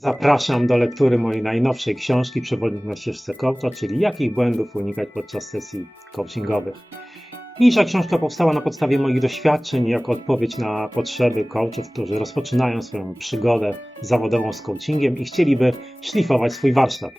Zapraszam do lektury mojej najnowszej książki Przewodnik na ścieżce coacha, czyli jakich błędów unikać podczas sesji coachingowych. Niniejsza książka powstała na podstawie moich doświadczeń jako odpowiedź na potrzeby coachów, którzy rozpoczynają swoją przygodę zawodową z coachingiem i chcieliby szlifować swój warsztat.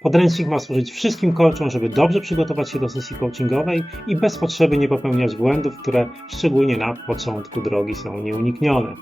Podręcznik ma służyć wszystkim coachom, żeby dobrze przygotować się do sesji coachingowej i bez potrzeby nie popełniać błędów, które szczególnie na początku drogi są nieuniknione.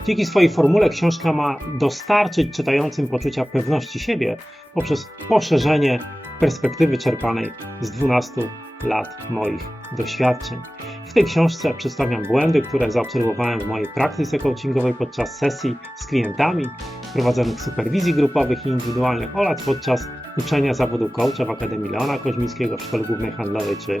Dzięki swojej formule książka ma dostarczyć czytającym poczucia pewności siebie poprzez poszerzenie perspektywy czerpanej z 12 lat moich doświadczeń. W tej książce przedstawiam błędy, które zaobserwowałem w mojej praktyce coachingowej podczas sesji z klientami, prowadzonych superwizji grupowych i indywidualnych oraz podczas uczenia zawodu coacha w Akademii Leona Koźmińskiego w Szkole Głównej Handlowej czy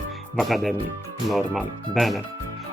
w Akademii Norman Bennett.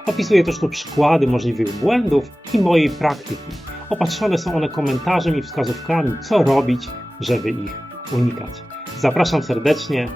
Opisuję też tu przykłady możliwych błędów i mojej praktyki. Opatrzone są one komentarzem i wskazówkami, co robić, żeby ich unikać. Zapraszam serdecznie.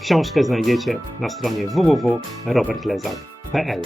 Książkę znajdziecie na stronie www.robertlezak.pl.